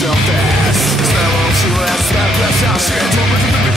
self-test Zdawał siłę swe plecia się, to you?